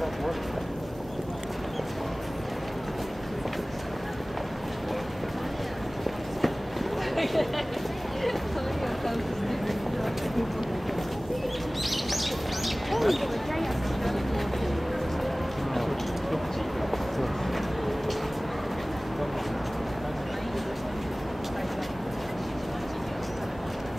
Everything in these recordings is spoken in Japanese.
が無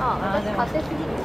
あ私勝手すぎると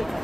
いから。